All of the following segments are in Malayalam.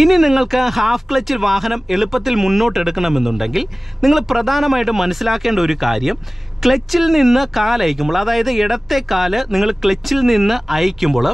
ഇനി നിങ്ങൾക്ക് ഹാഫ് ക്ലച്ചിൽ വാഹനം എളുപ്പത്തിൽ മുന്നോട്ടെടുക്കണമെന്നുണ്ടെങ്കിൽ നിങ്ങൾ പ്രധാനമായിട്ടും മനസ്സിലാക്കേണ്ട ഒരു കാര്യം ക്ലച്ചിൽ നിന്ന് കാൽ അയക്കുമ്പോൾ അതായത് ഇടത്തെ കാൽ നിങ്ങൾ ക്ലച്ചിൽ നിന്ന് അയക്കുമ്പോൾ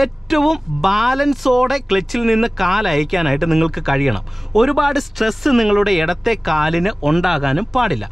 ഏറ്റവും ബാലൻസോടെ ക്ലച്ചിൽ നിന്ന് കാൽ അയക്കാനായിട്ട് നിങ്ങൾക്ക് കഴിയണം. ഒരുപാട് സ്ട്രെസ് നിങ്ങളുടെ ഇടത്തെ കാലിന് ഉണ്ടാകാനും പാടില്ല.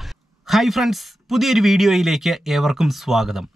ഹായ് ഫ്രണ്ട്സ് പുതിയൊരു വീഡിയോയിലേക്ക് ഏവർക്കും സ്വാഗതം.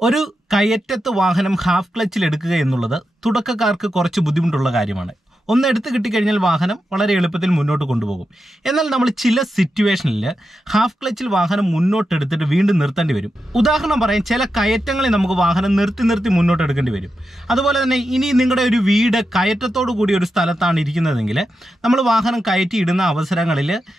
ഒരു കയറ്റത്ത് വാഹനം ഹാഫ് ക്ലച്ചിൽ എടുക്കുക എന്നുള്ളത് തുടക്കക്കാർക്ക് കുറച്ച് ബുദ്ധിമുട്ടുള്ള കാര്യമാണ്. ഒന്ന് എടുത്ത് കിട്ടിക്കഴിഞ്ഞാൽ വാഹനം വളരെ എളുപ്പത്തിൽ മുന്നോട്ട് കൊണ്ടുപോകും. എന്നാൽ നമ്മൾ ചില സിറ്റുവേഷനിൽ ഹാഫ് ക്ലച്ചിൽ വാഹനം മുന്നോട്ട് എടുത്തിട്ട് വീണ്ടും നിർത്തേണ്ടി വരും. ഉദാഹരണം പറയാം ചില കയറ്റങ്ങളിൽ നമുക്ക് വാഹനം നിർത്തി നിർത്തി മുന്നോട്ട് എടുക്കേണ്ടി വരും. അതുപോലെ തന്നെ ഇനി നിങ്ങളുടെ ഒരു വീട് കയറ്റത്തോടു കൂടി ഒരു സ്ഥലത്താണ് ഇരിക്കുന്നതെങ്കിൽ നമ്മൾ വാഹനം കയറ്റി ഇടുന്ന അവസരങ്ങളിൽ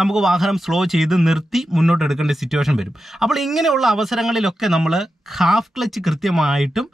നമുക്ക് വാഹനം സ്ലോ ചെയ്ത് നിർത്തി മുന്നോട്ട് എടുക്കേണ്ട സിറ്റുവേഷൻ വരും. അപ്പോൾ ഇങ്ങനെയുള്ള അവസരങ്ങളിലൊക്കെ നമ്മൾ ഹാഫ് ക്ലച്ച് കൃത്യമായിട്ടും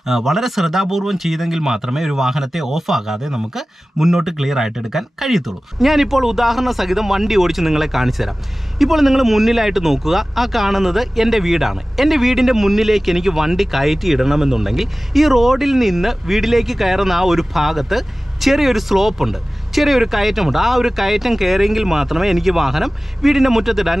വളരെ ശ്രദ്ധാപൂർവം ചെയ്തെങ്കിൽ മാത്രമേ ഒരു വാഹനത്തെ ഓഫ് ആകാതെ നമുക്ക് മുന്നോട്ട് ക്ലിയർ ആയിട്ട് എടുക്കാൻ കഴിയത്തുള്ളൂ. ഞാനിപ്പോൾ ഉദാഹരണ സഹിതം വണ്ടി ഓടിച്ച് നിങ്ങളെ കാണിച്ചു തരാം. ഇപ്പോൾ നിങ്ങൾ മുന്നിലായിട്ട് നോക്കുക. ആ കാണുന്നത് എന്റെ വീടാണ്. എന്റെ വീടിന്റെ മുന്നിലേക്ക് എനിക്ക് വണ്ടി കയറ്റി ഇടണമെന്നുണ്ടെങ്കിൽ ഈ റോഡിൽ നിന്ന് വീട്ടിലേക്ക് കയറുന്ന ആ ഒരു ഭാഗത്ത് ചെറിയൊരു സ്ലോപ്പ് ഉണ്ട്. ചെറിയൊരു കയറ്റമുണ്ട്. ആ ഒരു കയറ്റം കയറിയെങ്കിൽ മാത്രമേ എനിക്ക് വാഹനം വീടിന്റെ മുറ്റത്തിടാൻ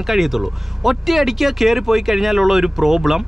കഴിയത്തുള്ളൂ. ഒറ്റയടിക്ക് കയറിപ്പോയി കഴിഞ്ഞാലുള്ള ഒരു പ്രോബ്ലം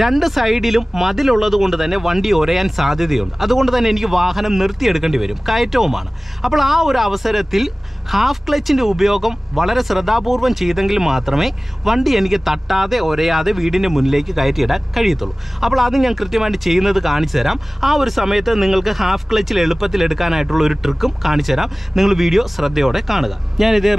രണ്ട് സൈഡിലും മതിലുള്ളത് കൊണ്ട് തന്നെ വണ്ടി ഒരയാൻ സാധ്യതയുണ്ട്. അതുകൊണ്ട് തന്നെ എനിക്ക് വാഹനം നിർത്തിയെടുക്കേണ്ടി വരും. കയറ്റവുമാണ്. അപ്പോൾ ആ ഒരു അവസരത്തിൽ ഹാഫ് ക്ലച്ചിന്റെ ഉപയോഗം വളരെ ശ്രദ്ധാപൂർവം ചെയ്തെങ്കിൽ മാത്രമേ വണ്ടി എനിക്ക് തട്ടാതെ ഒരയാതെ വീടിന്റെ മുന്നിലേക്ക് കയറ്റിയിടാൻ കഴിയത്തുള്ളൂ. അപ്പോൾ അത് ഞാൻ കൃത്യമായിട്ട് ചെയ്യുന്നത് കാണിച്ചു തരാം. ആ ഒരു സമയത്ത് നിങ്ങൾക്ക് ഹാഫ് ക്ലച്ചിൽ എളുപ്പത്തിൽ എടുക്കാനായിട്ടുള്ള ഒരു ട്രിക്കും കാണിച്ചു തരാം. നിങ്ങൾ വീഡിയോ ശ്രദ്ധയോടെ കാണുക. ഞാനിത്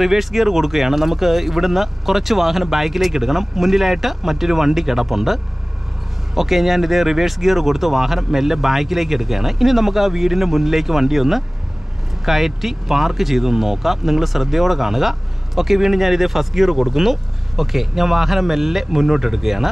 റിവേഴ്സ് ഗിയർ കൊടുക്കുകയാണ്. നമുക്ക് ഇവിടുന്ന് കുറച്ച് വാഹനം ബാക്കിലേക്ക് എടുക്കണം. മുന്നിലായിട്ട് മറ്റൊരു വണ്ടി കിടപ്പുണ്ട്. ഓക്കെ ഞാനിത് റിവേഴ്സ് ഗിയർ കൊടുത്ത് വാഹനം മെല്ലെ ബാക്കിലേക്ക് എടുക്കുകയാണ്. ഇനി നമുക്ക് ആ വീടിന്റെ മുന്നിലേക്ക് വണ്ടി ഒന്ന് കയറ്റി പാർക്ക് ചെയ്തൊന്ന് നോക്കാം. നിങ്ങൾ ശ്രദ്ധയോടെ കാണുക. ഓക്കെ വീണ്ടും ഞാനിത് ഫസ്റ്റ് ഗിയർ കൊടുക്കുന്നു. ഓക്കെ ഞാൻ വാഹനം മെല്ലെ മുന്നോട്ട് എടുക്കുകയാണ്.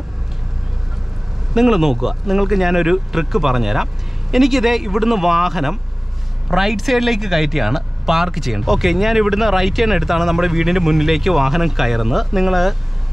നിങ്ങൾ നോക്കുക. നിങ്ങൾക്ക് ഞാനൊരു ട്രിക്ക് പറഞ്ഞുതരാം. എനിക്കിത് ഇവിടുന്ന് വാഹനം റൈറ്റ് സൈഡിലേക്ക് കയറ്റിയാണ് പാർക്ക് ചെയ്യേണ്ടത്. ഓക്കെ ഞാൻ ഇവിടുന്ന് റൈറ്റ് ടേൺ എടുത്താണ് നമ്മുടെ വീടിന്റെ മുന്നിലേക്ക് വാഹനം കയറുന്നത്. നിങ്ങൾ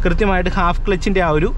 കൃത്യമായിട്ട് ഹാഫ് ക്ലച്ചിന്റെ ആ ഒരു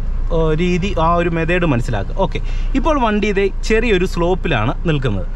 രീതി ആ ഒരു മെതേഡ് മനസ്സിലാക്കുക. ഓക്കെ ഇപ്പോൾ വണ്ടി ഇതേ ചെറിയൊരു സ്ലോപ്പിലാണ് നിൽക്കുന്നത്.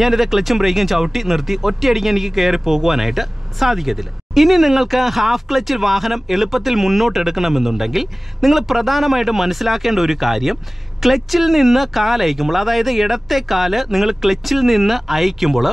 ഞാനിത് ക്ലച്ചും ബ്രേക്കും ചവിട്ടി നിർത്തി ഒറ്റയടിക്ക് എനിക്ക് കയറി പോകുവാനായിട്ട് സാധിക്കത്തില്ല. ഇനി നിങ്ങൾക്ക് ഹാഫ് ക്ലച്ചിൽ വാഹനം എളുപ്പത്തിൽ മുന്നോട്ടെടുക്കണമെന്നുണ്ടെങ്കിൽ നിങ്ങൾ പ്രധാനമായിട്ടും മനസ്സിലാക്കേണ്ട ഒരു കാര്യം ക്ലച്ചിൽ നിന്ന് കാലയക്കുമ്പോൾ അതായത് ഇടത്തെ കാൽ നിങ്ങൾ ക്ലച്ചിൽ നിന്ന് അയക്കുമ്പോൾ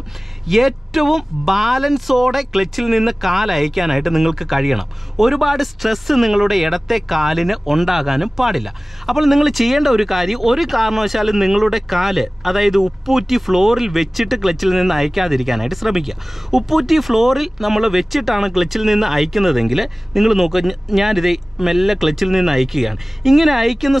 ഏറ്റവും ബാലൻസോടെ ക്ലച്ചിൽ നിന്ന് കാലയക്കാനായിട്ട് നിങ്ങൾക്ക് കഴിയണം. ഒരുപാട് സ്ട്രെസ് നിങ്ങളുടെ ഇടത്തെ കാലിന് ഉണ്ടാകാനും പാടില്ല. അപ്പോൾ നിങ്ങൾ ചെയ്യേണ്ട ഒരു കാര്യം ഒരു കാരണവശാലും നിങ്ങളുടെ കാൽ അതായത് ഉപ്പൂറ്റി ഫ്ലോറിൽ വെച്ചിട്ട് ക്ലച്ചിൽ നിന്ന് അയക്കാതിരിക്കാനായിട്ട് ശ്രമിക്കുക. ഉപ്പൂറ്റി ഫ്ലോറിൽ നമ്മൾ വെച്ചിട്ടാണ് ക്ലച്ചിൽ നിന്ന് അയക്കുന്നതെങ്കിൽ നിങ്ങൾ നോക്കുക ഞാനിത് മെല്ലെ ക്ലച്ചിൽ നിന്ന് അയക്കുകയാണ് ഇങ്ങനെ അയക്കുന്ന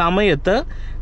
സമയത്ത്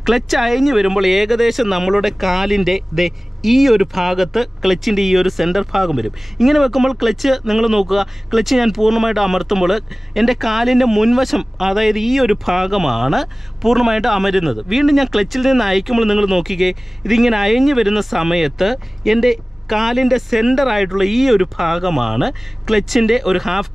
ക്ലച്ച് അയഞ്ഞു വരുമ്പോൾ ഏകദേശം നമ്മളുടെ കാലിന്റെ ദേ ഈ ഒരു ഭാഗത്ത് ക്ലച്ചിന്റെ ഈ ഒരു സെന്റർ ഭാഗം വരും. ഇങ്ങനെ വെക്കുമ്പോൾ ക്ലച്ച് നിങ്ങൾ നോക്കുക ക്ലച്ച് ഞാൻ പൂർണമായിട്ട് അമർത്തുമ്പോൾ എന്റെ കാലിന്റെ മുൻവശം അതായത് ഈ ഒരു ഭാഗമാണ് പൂർണമായിട്ട് അമരുന്നത്. വീണ്ടും ഞാൻ ക്ലച്ചിൽ നിന്ന് അയക്കുമ്പോൾ നിങ്ങൾ നോക്കിക്കേ ഇതിങ്ങനെ അയഞ്ഞു വരുന്ന സമയത്ത് എന്റെ കാലിന്റെ സെന്റർ ആയിട്ടുള്ള ഈ ഒരു ഭാഗമാണ് ക്ലച്ചിന്റെ ഒരു ഹാഫ്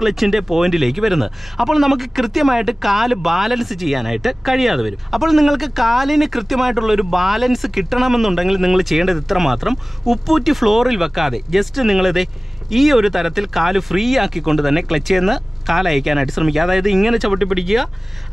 ക്ലച്ചിന്റെ പോയിന്റിലേക്ക് വരുന്നത്. അപ്പോൾ നമുക്ക് കൃത്യമായിട്ട് കാൽ ബാലൻസ് ചെയ്യാനായിട്ട് കഴിയാതെ വരും. അപ്പോൾ നിങ്ങൾക്ക് കാലിന് കൃത്യമായിട്ടുള്ള ഒരു ബാലൻസ് കിട്ടണമെന്നുണ്ടെങ്കിൽ നിങ്ങൾ ചെയ്യേണ്ടത് ഇത്ര മാത്രം ഉപ്പൂറ്റി ഫ്ലോറിൽ വെക്കാതെ ജസ്റ്റ് നിങ്ങളിത് ഈ ഒരു തരത്തിൽ കാൽ ഫ്രീ ആക്കിക്കൊണ്ട് തന്നെ ക്ലച്ചിൽ നിന്ന് കാലയക്കാനായിട്ട് ശ്രമിക്കുക. അതായത് ഇങ്ങനെ ചവിട്ടി പിടിക്കുക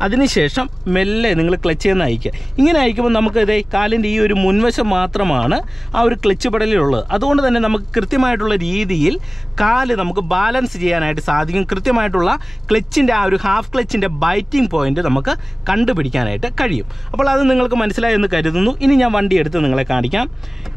അതിനുശേഷം മെല്ലെ നിങ്ങൾ ക്ലച്ച് ചെയ്യുന്ന അയക്കുക ഇങ്ങനെ അയക്കുമ്പോൾ നമുക്ക് ഇതേ കാലിന്റെ ഈ ഒരു മുൻവശം മാത്രമാണ് ആ ഒരു ക്ലച്ച് പെടലിലുള്ളത്. അതുകൊണ്ട് തന്നെ നമുക്ക് കൃത്യമായിട്ടുള്ള രീതിയിൽ കാൽ നമുക്ക് ബാലൻസ് ചെയ്യാനായിട്ട് സാധിക്കും. കൃത്യമായിട്ടുള്ള ക്ലച്ചിന്റെ ആ ഒരു ഹാഫ് ക്ലച്ചിന്റെ ബൈറ്റിംഗ് പോയിന്റ് നമുക്ക് കണ്ടുപിടിക്കാനായിട്ട് കഴിയും. അപ്പോൾ അത് നിങ്ങൾക്ക് മനസ്സിലായെന്ന് കരുതുന്നു. ഇനി ഞാൻ വണ്ടി എടുത്ത് നിങ്ങളെ കാണിക്കാം.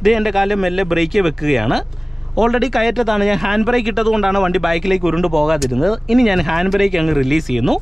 ഇത് എന്റെ കാലം മെല്ലെ ബ്രേക്ക് വെക്കുകയാണ്. ഓൾറെഡി കയറ്റത്താണ്. ഞാൻ ഹാൻഡ് ബ്രേക്ക് ഇട്ടതുകൊണ്ടാണ് വണ്ടി ബൈക്കിലേക്ക് ഉരുണ്ട് പോകാതിരുന്നത്. ഇനി ഞാൻ ഹാൻഡ് ബ്രേക്ക് അങ്ങ് റിലീസ് ചെയ്യുന്നു.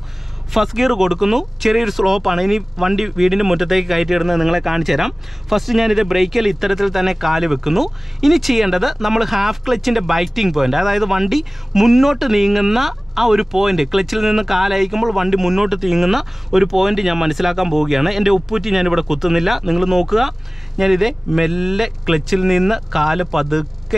ഫസ്റ്റ് ഗിയർ കൊടുക്കുന്നു. ചെറിയൊരു സ്ലോപ്പാണ് ഇനി വണ്ടി വീടിന്റെ മുറ്റത്തേക്ക് കയറ്റിയിടുന്നത് നിങ്ങളെ കാണിച്ചു തരാം. ഫസ്റ്റ് ഞാനിത് ബ്രേക്കിൽ ഇത്തരത്തിൽ തന്നെ കാൽ വെക്കുന്നു. ഇനി ചെയ്യേണ്ടത് നമ്മൾ ഹാഫ് ക്ലച്ചിന്റെ ബൈറ്റിംഗ് പോയിന്റ് അതായത് വണ്ടി മുന്നോട്ട് നീങ്ങുന്ന ആ ഒരു പോയിന്റ് ക്ലച്ചിൽ നിന്ന് കാലയക്കുമ്പോൾ വണ്ടി മുന്നോട്ട് തീങ്ങുന്ന ഒരു പോയിന്റ് ഞാൻ മനസ്സിലാക്കാൻ പോവുകയാണ്. എന്റെ ഉപ്പൂറ്റി ഞാനിവിടെ കുത്തുന്നില്ല. നിങ്ങൾ നോക്കുക. ഞാനിത് മെല്ലെ ക്ലച്ചിൽ നിന്ന് കാൽ പതുക്കെ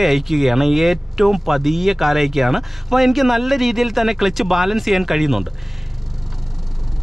അയക്കുകയാണ്. ഏറ്റവും പതിയെ കാലയക്കുകയാണ്. അപ്പോൾ എനിക്ക് നല്ല രീതിയിൽ തന്നെ ക്ലച്ച് ബാലൻസ് ചെയ്യാൻ കഴിയുന്നുണ്ട്.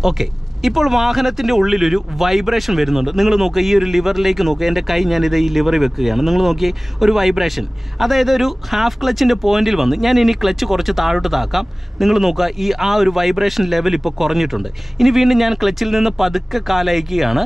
ഓക്കെ ഇപ്പോൾ വാഹനത്തിന്റെ ഉള്ളിലൊരു വൈബ്രേഷൻ വരുന്നുണ്ട്. നിങ്ങൾ നോക്കുക ഈ ഒരു ലിവറിലേക്ക് നോക്കുക എന്റെ കൈ ഞാനിത് ഈ ലിവറിൽ വെക്കുകയാണ്. നിങ്ങൾ നോക്കി ഒരു വൈബ്രേഷൻ. അതായത് ഒരു ഹാഫ് ക്ലച്ചിന്റെ പോയിന്റിൽ വന്ന് ഞാൻ ഇനി ക്ലച്ച് കുറച്ച് താഴോട്ട് താക്കാം. നിങ്ങൾ നോക്കുക ഈ ആ ഒരു വൈബ്രേഷൻ ലെവൽ ഇപ്പോൾ കുറഞ്ഞിട്ടുണ്ട്. ഇനി വീണ്ടും ഞാൻ ക്ലച്ചിൽ നിന്ന് പതുക്കെ കാലയക്കുകയാണ്.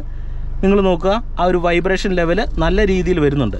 നിങ്ങൾ നോക്കുക ആ ഒരു വൈബ്രേഷൻ ലെവൽ നല്ല രീതിയിൽ വരുന്നുണ്ട്.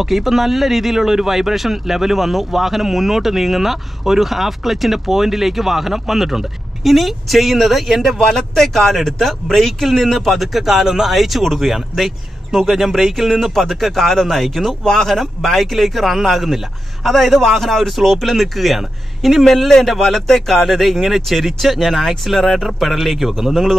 ഓക്കെ ഇപ്പം നല്ല രീതിയിലുള്ള ഒരു വൈബ്രേഷൻ ലെവൽ വന്നു. വാഹനം മുന്നോട്ട് നീങ്ങുന്ന ഒരു ഹാഫ് ക്ലച്ചിന്റെ പോയിന്റിലേക്ക് വാഹനം വന്നിട്ടുണ്ട്. ഇനി ചെയ്യുന്നത് എന്റെ വലത്തെ കാലെടുത്ത് ബ്രേക്കിൽ നിന്ന് പതുക്കെ കാലൊന്ന് അയച്ചു കൊടുക്കുകയാണ്. ദേ നോക്കുക ഞാൻ ബ്രേക്കിൽ നിന്ന് പതുക്കെ കാലൊന്ന് അയക്കുന്നു. വാഹനം ബാക്കിലേക്ക് റൺ ആകുന്നില്ല. അതായത് വാഹനം ആ ഒരു സ്ലോപ്പിൽ നിൽക്കുകയാണ്. ഇനി മെല്ലെ എന്റെ വലത്തെ കാലത് ഇങ്ങനെ ചെരിച്ച് ഞാൻ ആക്സിലറേറ്റർ പെഡലിലേക്ക് വെക്കുന്നു. നിങ്ങൾ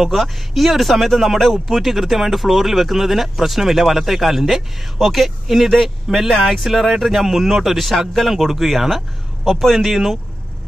നോക്കുക ഈ ഒരു സമയത്ത് നമ്മുടെ ഉപ്പൂറ്റി കൃത്യമായിട്ട് ഫ്ലോറിൽ വെക്കുന്നതിന് പ്രശ്നമില്ല വലത്തെ കാലിന്റെ ഓക്കെ ഇനി ഇതേ മെല്ലെ ആക്സിലറേറ്റർ ഞാൻ മുന്നോട്ട് ഒരു ശകലം കൊടുക്കുകയാണ്. ഒപ്പം എന്ത് ചെയ്യുന്നു?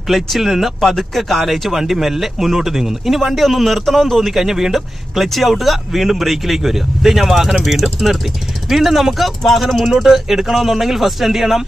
ക്ലച്ചിൽ നിന്ന് പതുക്കെ കാലയച്ച് വണ്ടി മെല്ലെ മുന്നോട്ട് നീങ്ങുന്നു. ഇനി വണ്ടി ഒന്ന് നിർത്തണമെന്ന് തോന്നിക്കഴിഞ്ഞാൽ വീണ്ടും ക്ലച്ച് ഔട്ടുക വീണ്ടും ബ്രേക്കിലേക്ക് വരിക. ഇത് ഞാൻ വാഹനം വീണ്ടും നിർത്തി. വീണ്ടും നമുക്ക് വാഹനം മുന്നോട്ട് എടുക്കണമെന്നുണ്ടെങ്കിൽ ഫസ്റ്റ് എന്ത് ചെയ്യണം?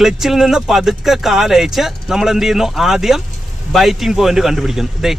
ക്ലച്ചിൽ നിന്ന് പതുക്കെ കാലയച്ച് നമ്മൾ എന്ത് ചെയ്യുന്നു? ആദ്യം ബൈറ്റിംഗ് പോയിന്റ് കണ്ടുപിടിക്കുന്നു. ഇതേ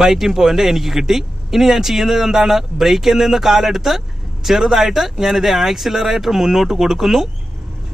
ബൈറ്റിംഗ് പോയിന്റ് എനിക്ക് കിട്ടി. ഇനി ഞാൻ ചെയ്യുന്നത് എന്താണ്? ബ്രേക്കിൽ നിന്ന് കാലെടുത്ത് ചെറുതായിട്ട് ഞാൻ ഞാനിത് ആക്സിലറേറ്റർ മുന്നോട്ട് കൊടുക്കുന്നു.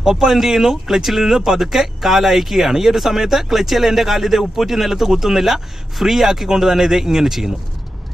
ഒപ്പം എന്ത് ചെയ്യുന്നു? ക്ലച്ചിൽ നിന്ന് പതുക്കെ കാലയക്കുകയാണ്. ഈ ഒരു സമയത്ത് ക്ലച്ചിൽ എന്റെ കാലിത് ഉപ്പൂറ്റി നിലത്ത് കുത്തുന്നില്ല. ഫ്രീ ആക്കിക്കൊണ്ട് തന്നെ ഇത് ഇങ്ങനെ ചെയ്യുന്നു.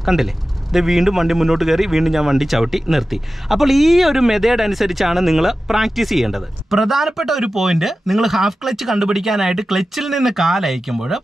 കണ്ടില്ലേ? ഇത് വീണ്ടും വണ്ടി മുന്നോട്ട് കയറി വീണ്ടും ഞാൻ വണ്ടി ചവിട്ടി നിർത്തി. അപ്പോൾ ഈ ഒരു മെതേഡ് അനുസരിച്ചാണ് നിങ്ങൾ പ്രാക്ടീസ് ചെയ്യേണ്ടത്. പ്രധാനപ്പെട്ട ഒരു പോയിന്റ് നിങ്ങൾ ഹാഫ് ക്ലച്ച് കണ്ടുപിടിക്കാനായിട്ട് ക്ലച്ചിൽ നിന്ന് കാലയക്കുമ്പോൾ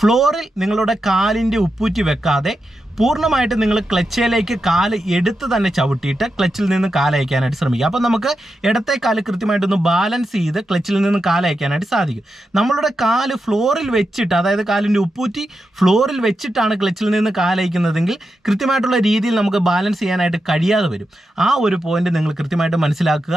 ഫ്ലോറിൽ നിങ്ങളുടെ കാലിന്റെ ഉപ്പൂറ്റി വെക്കാതെ പൂർണമായിട്ട് നിങ്ങൾ ക്ലച്ചിലേക്ക് കാൽ എടുത്ത് തന്നെ ചവിട്ടിയിട്ട് ക്ലച്ചിൽ നിന്ന് കാലയക്കാനായിട്ട് ശ്രമിക്കുക. അപ്പോൾ നമുക്ക് ഇടത്തെ കാൽ കൃത്യമായിട്ടൊന്ന് ബാലൻസ് ചെയ്ത് ക്ലച്ചിൽ നിന്ന് കാലയക്കാനായിട്ട് സാധിക്കും. നമ്മളുടെ കാൽ ഫ്ലോറിൽ വെച്ചിട്ട് അതായത് കാലിന്റെ ഉപ്പൂറ്റി ഫ്ലോറിൽ വെച്ചിട്ടാണ് ക്ലച്ചിൽ നിന്ന് കാലയക്കുന്നതെങ്കിൽ കൃത്യമായിട്ടുള്ള രീതിയിൽ നമുക്ക് ബാലൻസ് ചെയ്യാനായിട്ട് കഴിയാതെ വരും. ആ ഒരു പോയിന്റ് നിങ്ങൾ കൃത്യമായിട്ട് മനസ്സിലാക്കുക.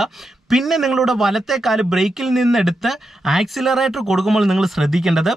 പിന്നെ നിങ്ങളുടെ വലത്തെ കാൽ ബ്രേക്കിൽ നിന്നെടുത്ത് ആക്സിലറേറ്റർ കൊടുക്കുമ്പോൾ നിങ്ങൾ ശ്രദ്ധിക്കേണ്ടത്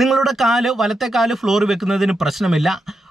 നിങ്ങളുടെ കാൽ വലത്തെ കാൽ ഫ്ലോർ വെക്കുന്നതിന് പ്രശ്നമില്ല.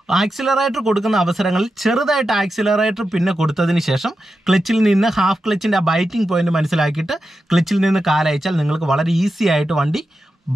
ആക്സിലറേറ്റർ കൊടുക്കുന്ന അവസരങ്ങളിൽ ചെറുതായിട്ട് ആക്സിലറേറ്റർ പിന്നെ കൊടുത്തതിന് ശേഷം ക്ലച്ചിൽ നിന്ന് ഹാഫ് ക്ലച്ചിന്റെ ആ ബൈറ്റിംഗ് പോയിന്റ് മനസ്സിലാക്കിയിട്ട് ക്ലച്ചിൽ നിന്ന് കാലയച്ചാൽ നിങ്ങൾക്ക് വളരെ ഈസി ആയിട്ട് വണ്ടി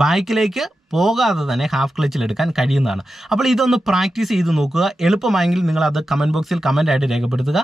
ബാക്കിലേക്ക് പോകാതെ തന്നെ ഹാഫ് ക്ലച്ചിൽ എടുക്കാൻ കഴിയുന്നതാണ്. അപ്പോൾ ഇതൊന്ന് പ്രാക്ടീസ് ചെയ്ത് നോക്കുക. എളുപ്പമായെങ്കിൽ നിങ്ങൾ അത് കമന്റ് ബോക്സിൽ കമന്റ് ആയിട്ട് രേഖപ്പെടുത്തുക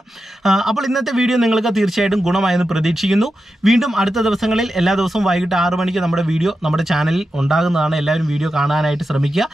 അപ്പോൾ ഇന്നത്തെ വീഡിയോ നിങ്ങൾക്ക് തീർച്ചയായിട്ടും ഗുണമായെന്ന് പ്രതീക്ഷിക്കുന്നു. വീണ്ടും അടുത്ത ദിവസങ്ങളിൽ എല്ലാ ദിവസവും വൈകിട്ട് ആറ് മണിക്ക് നമ്മുടെ വീഡിയോ നമ്മുടെ ചാനലിൽ ഉണ്ടാകുന്നതാണ്. എല്ലാവരും വീഡിയോ കാണാനായിട്ട് ശ്രമിക്കുക.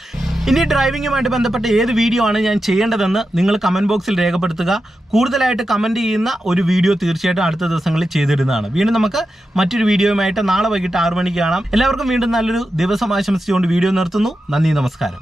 ഇനി ഡ്രൈവിങ്ങുമായിട്ട് ബന്ധപ്പെട്ട ഏത് വീഡിയോ ആണ് ഞാൻ ചെയ്യേണ്ടതെന്ന് നിങ്ങൾ കമന്റ് ബോക്സിൽ രേഖപ്പെടുത്തുക. കൂടുതലായിട്ട് കമന്റ് ചെയ്യുന്ന ഒരു വീഡിയോ തീർച്ചയായിട്ടും അടുത്ത ദിവസങ്ങളിൽ ചെയ്തിരുന്നതാണ് വീണ്ടും നമുക്ക് മറ്റൊരു വീഡിയോയുമായിട്ട് നാളെ വൈകിട്ട് ആറ് മണിക്ക് കാണാം. എല്ലാവർക്കും വീണ്ടും നല്ലൊരു ദിവസം ആശംസിച്ചുകൊണ്ട് വീഡിയോ നിർത്തുന്നു. നന്ദി നമസ്കാരം.